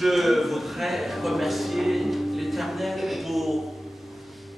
je voudrais remercier l'Éternel pour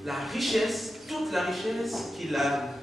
la richesse, toute la richesse qu'il a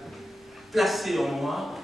placée en moi,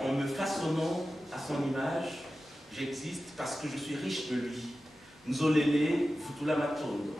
en me façonnant à son image. J'existe parce que je suis riche de lui. Nzolele Futula Matondo.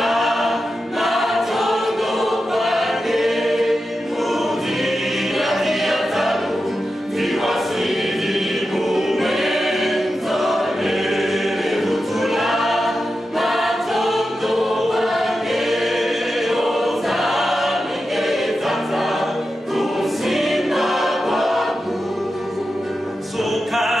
so kind.